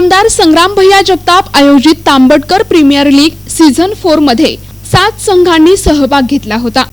आमदार संग्राम भैया जगताप आयोजित तांबटकर प्रीमियर लीग सीझन फोरमध्ये सात संघांनी सहभाग घेतला होता.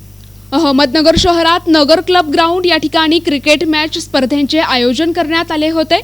अहमदनगर शहरात नगर क्लब ग्राउंड या ठिकाणी क्रिकेट मॅच स्पर्धेचे आयोजन करण्यात आले होते.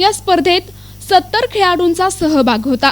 या स्पर्धेत सत्तर खेळाडूंचा सहभाग होता.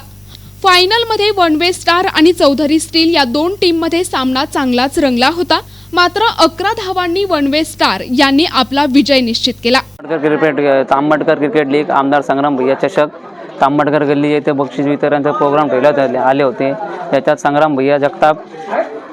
फायनलमध्ये वन वे स्टार आणि चौधरी स्टील या दोन टीममध्ये सामना चांगलाच रंगला होता. मात्र अकरा धावांनी वन वे स्टार यांनी आपला विजय निश्चित केला. क्रिकेट तांबडकर क्रिकेट लीग आमदार संग्राम भैया चषक तांबडकर गल्ली येथे बक्षीस वितरणचा प्रोग्राम ठेवण्यात आले आले होते. त्याच्यात संग्राम भैया जगताप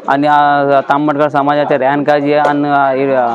आणि अ, तांबडकर समाजाचे रॅन काजी आणि अ,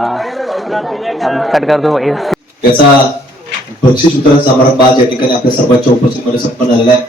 कट करतो त्याचा बक्षीस वितरण समारंभ आज या ठिकाणी आपल्या सर्वांच्या उपस्थितीमध्ये संपन्न झालेला आहे.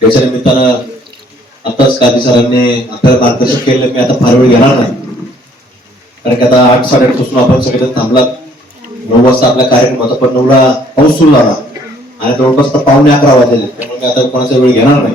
त्याच्या निमित्तानं आताच गांधी सरांनी आपल्याला मार्गदर्शन केलं मी आता फार वेळ घेणार नाही. कारण की आता आठ साडेआठपासून आपण सगळेजण थांबला नऊ वाजता आपल्या कार्यक्रम होता पण नऊला पाऊस सुरू झाला. आणि जवळपास तर पावणे अकरा वाजले. त्यामुळे मी आता कोणाचा वेळ घेणार नाही.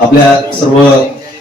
आपल्या सर्व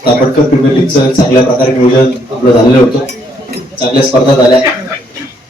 ताबडकर प्रीमियर लीगचं चांगल्या प्रकारे नियोजन आपलं झालेलं होतं. चांगल्या स्पर्धा झाल्या.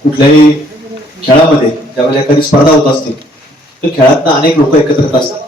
कुठल्याही खेळामध्ये ज्यावेळेला एखादी स्पर्धा होत असते तर खेळात अनेक लोक एकत्र येत असतात.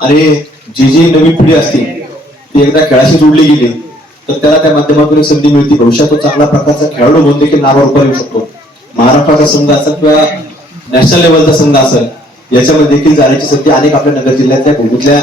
आणि जी जी नवीन पिढी असते ती एकदा खेळाशी जोडली गेली तर त्याला त्या माध्यमातून संधी मिळते. भविष्यात तो चांगल्या प्रकारचा खेळाडू म्हणून देखील नावावर उभा येऊ शकतो. महाराष्ट्राचा संघ असेल किंवा नॅशनल लेवलचा संघ असेल याच्यामध्ये देखील जाण्याची संधी अनेक आपल्या नगर जिल्ह्यातल्या भूमीतल्या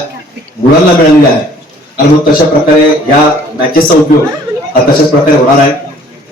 मुलांना मिळालेली आहे. आणि मग तशा प्रकारे या मॅचेसचा उपयोग हा तशाच प्रकारे होणार आहे.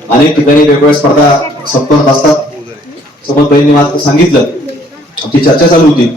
अनेक ठिकाणी वेगवेगळ्या स्पर्धा संपन्न असतात. समोरबाईंनी मला सांगितलं आमची चर्चा चालू होती.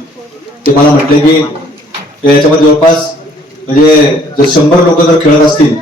ते मला म्हटले की याच्यामध्ये जवळपास म्हणजे जर शंभर लोक जर खेळत असतील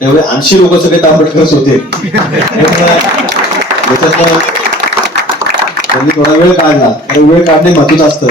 त्यामुळे ऐंशी लोक सगळे तांबटकरच होते. त्यांनी थोडा वेळ काढला. कारण वेळ काढणे महत्वाचं असतं.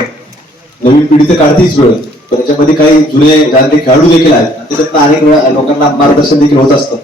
नवीन पिढी तर काढतीच वेळ. पण त्याच्यामध्ये काही जुने जाणते खेळाडू देखील आहेत. आणि त्याच्यातनं अनेक वेळा लोकांना मार्गदर्शन देखील होत असतं.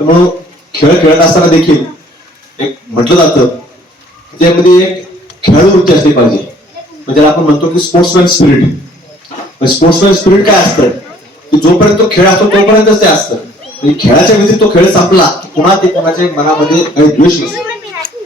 तर म्हणून खेळ खेळत असताना देखील एक म्हटलं जातं की त्यामध्ये एक खेळाडू वृत्ती असली पाहिजे. म्हणजे आपण म्हणतो की स्पोर्ट्समॅन स्पिरिट स्पोर्ट्समॅन स्पिरिट काय असतं? की जोपर्यंत तो खेळ असतो तोपर्यंतच ते असतं. म्हणजे खेळाच्या व्यतिरिक्त तो खेळ संपला पुन्हा ते कोणाच्या मनामध्ये काही द्वेष नसतो.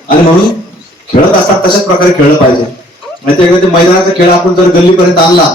आणि म्हणून खेळत असतात तशाच प्रकारे खेळलं पाहिजे. नाही ते मैदानाचा खेळ आपण जर गल्लीपर्यंत आणला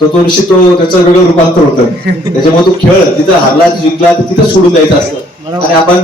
तर तो निश्चित तो त्याचं वेगळं रूपांतर होतं. त्याच्यामुळे तो खेळ तिथं हरला जिंकला तर तिथं सोडून द्यायचं असतं. आणि आपण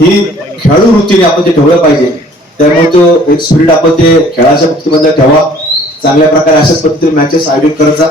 ही खेळाडू वृत्तीने आपण ते ठेवलं पाहिजे त्यामुळे तो एक स्पिरिट आपण ते खेळाच्या बाबतीमध्ये ठेवा. चांगल्या प्रकारे अशाच पद्धतीने मॅचेस आयोजित करत जा.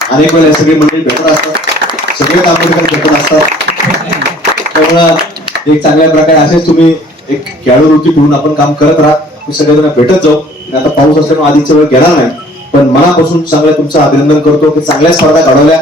अनेक वेळेला या सगळी मंडळी भेटत असतात. सगळे तांबेडकर भेटत असतात. त्यामुळं एक चांगल्या प्रकारे असेच तुम्ही एक खेळाडू वृत्ती ठेवून आपण काम करत राहा. तुम्ही सगळेजण भेटत जाऊ. आणि आता पाऊस असल्यामुळे आधीच्या वेळ घेणार नाही. पण मनापासून चांगलं तुमचं अभिनंदन करतो की चांगल्या स्पर्धा घडवल्या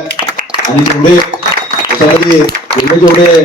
आणि जेवढे त्याच्यामध्ये जेवढे जेवढे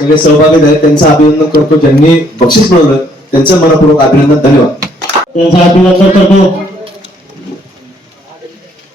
सगळे सहभागी आहेत त्यांचं अभिनंदन करतो. ज्यांनी बक्षीस मिळवलं त्यांचं मनपूर्वक अभिनंदन धन्यवाद. त्यांचं अभिनंदन करतो.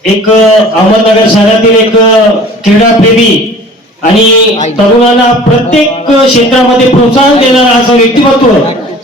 एक अहमदनगर शहरातील एक क्रीडाप्रेमी आणि तरुणांना प्रत्येक क्षेत्रामध्ये प्रोत्साहन देणारा असं व्यक्तिमत्व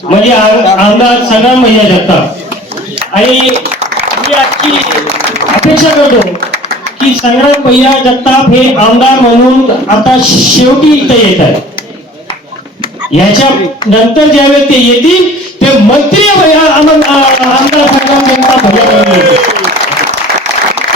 म्हणजे आमदार सगळ्या महिला जगताप आणि मी आजची अपेक्षा करतो की संग्राम भैया जगताप हे आमदार म्हणून आता शेवटी इथे येत आहे. याच्या नंतर ज्यावेळेस ते येतील ते मंत्री भैया आमदार संग्राम जगताप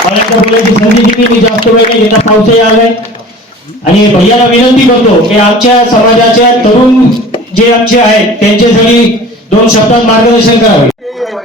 मला बोलायची संधी दिली मी जास्त वेळ नाही येता पावसाही आलाय. आणि भैयाला विनंती करतो की आमच्या समाजाच्या तरुण जे आमचे आहेत त्यांच्यासाठी दोन शब्दात मार्गदर्शन करावे.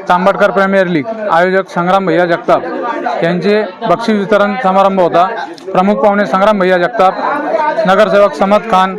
तांबडकर प्रीमियर लीग आयोजक संग्राम भैया जगताप यांचे बक्षीस वितरण समारंभ होता. प्रमुख पाहुणे संग्राम भैया जगताप नगरसेवक समद खान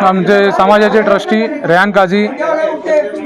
आमचे समाजाचे ट्रस्टी रेहान काझी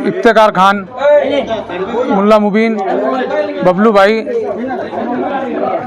इफ्तेकार खान मुल्ला मुबीन बबलूभाई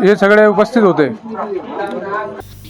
हे सगळे उपस्थित होते.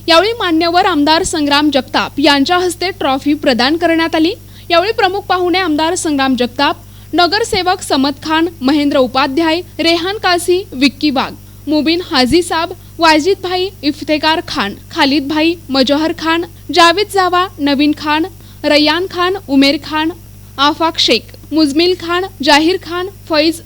यावेळी मान्यवर आमदार संग्राम जगताप यांच्या हस्ते ट्रॉफी प्रदान करण्यात आली. यावेळी प्रमुख पाहुणे आमदार संग्राम जगताप नगरसेवक समत खान महेंद्र उपाध्याय रेहान कासी विक्की वाघ मुबीन हाजी साब वाजिद भाई इफ्तेकार खान खालिद भाई मजहर खान जावेद जावा नवीन खान रय्यान खान उमेर खान आफाक शेख मुजमिल खान जाहीर खान फैज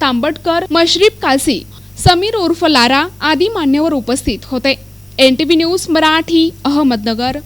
तांबटकर मशरीफ कासी समीर उर्फ लारा आदी मान्यवर उपस्थित होते. N T V news Marathi Ahmednagar.